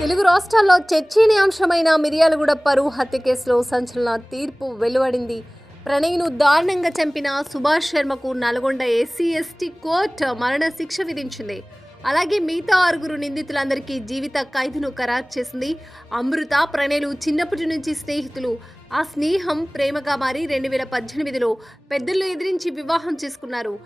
తెలుగు రాష్ట్రాల్లో చర్చనీయాంశమైన మిర్యాలగూడ పరువు హత్య కేసులో సంచలన తీర్పు వెలువడింది. ప్రణయ్ను దారుణంగా చంపిన సుభాష్ శర్మకు నల్గొండ ఎస్సీ ఎస్టీ కోర్టు మరణ శిక్ష విధించింది. అలాగే మిగతా ఆరుగురు నిందితులందరికీ జీవిత ఖైదును ఖరారు చేసింది అమృత ప్రణయ్లు చిన్నప్పటి నుంచి స్నేహితులు. ఆ స్నేహం ప్రేమగా మారి రెండు వేల పద్దెనిమిదిలో పెద్దలు ఎదిరించి వివాహం చేసుకున్నారు.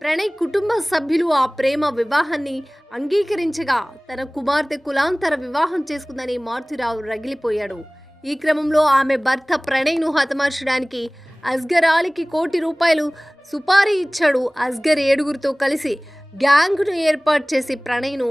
ప్రణయ్ కుటుంబ సభ్యులు ఆ ప్రేమ వివాహాన్ని అంగీకరించగా తన కుమార్తె కులాంతర వివాహం చేసుకుందని మారుతిరావు రగిలిపోయాడు. ఈ క్రమంలో ఆమె భర్త ప్రణయ్ను హతమార్చడానికి అస్గర్ ఆలీకి కోటి రూపాయలు సుపారీ ఇచ్చాడు అస్గర్ ఏడుగురితో కలిసి. గ్యాంగ్ను ఏర్పాటు చేసి ప్రణయ్ను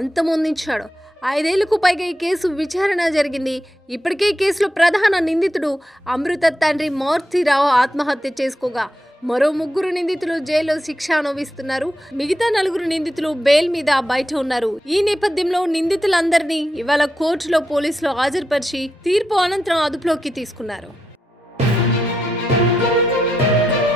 అంతమొందించాడు. ఐదేళ్ళకు పైగా ఈ కేసు విచారణ జరిగింది. ఇప్పటికే ఈ కేసులో ప్రధాన నిందితుడు అమృత తండ్రి మూర్తిరావు ఆత్మహత్య చేసుకోగా మరో ముగ్గురు నిందితులు జైల్లో శిక్ష అనుభవిస్తున్నారు. మిగతా నలుగురు నిందితులు బెయిల్ మీద బయట ఉన్నారు. ఈ నేపథ్యంలో నిందితులందరినీ ఇవాళ కోర్టులో పోలీసులు హాజరుపరిచి తీర్పు అనంతరం అదుపులోకి తీసుకున్నారు.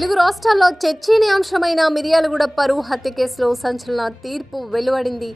తెలుగు రాష్ట్రాల్లో చర్చనీయాంశమైన మిర్యాలగూడ పరువు హత్య కేసులో సంచలన తీర్పు వెలువడింది.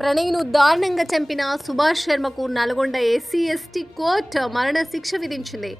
ప్రణయ్ను దారుణంగా చంపిన సుభాష్ శర్మకు నల్గొండ ఎస్సీ ఎస్టీ కోర్టు మరణ శిక్ష విధించింది.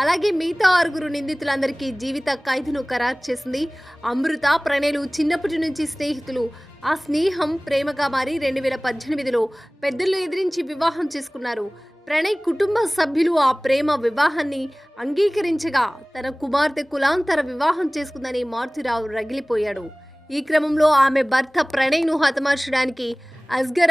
అలాగే మిగతా ఆరుగురు నిందితులందరికీ జీవిత ఖైదును ఖరారు చేసింది అమృత ప్రణయ్లు చిన్నప్పటి నుంచి స్నేహితులు. ఆ స్నేహం ప్రేమగా మారి రెండు వేల పద్దెనిమిదిలో పెద్దలు ఎదిరించి వివాహం చేసుకున్నారు. ప్రణయ్ కుటుంబ సభ్యులు ఆ ప్రేమ వివాహాన్ని అంగీకరించగా తన కుమార్తె కులాంతర వివాహం చేసుకుందని మారుతిరావు రగిలిపోయాడు. ఈ క్రమంలో ఆమె భర్త ప్రణయ్ను హతమార్చడానికి అస్గర్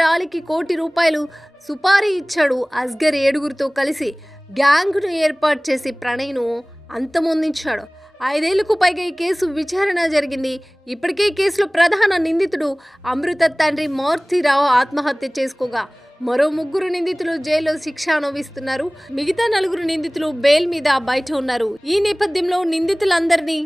ఆలీకి కోటి రూపాయలు సుపారీ ఇచ్చాడు. అస్గర్ ఏడుగురితో కలిసి గ్యాంగ్ను ఏర్పాటు చేసి ప్రణయ్ను అంతమొందించాడు. ఐదేళ్ళకు పైగా ఈ కేసు విచారణ జరిగింది. ఇప్పటికే ఈ కేసులో ప్రధాన నిందితుడు అమృత తండ్రి మూర్తిరావు ఆత్మహత్య చేసుకోగా. మరో ముగ్గురు నిందితులు జైల్లో శిక్ష అనుభవిస్తున్నారు. మిగతా నలుగురు నిందితులు బెయిల్ మీద బయట ఉన్నారు. ఈ నేపథ్యంలో నిందితులందరినీ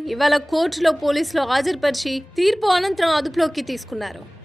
ఇవాళ కోర్టులో పోలీసులు హాజరుపరిచి తీర్పు అనంతరం అదుపులోకి తీసుకున్నారు.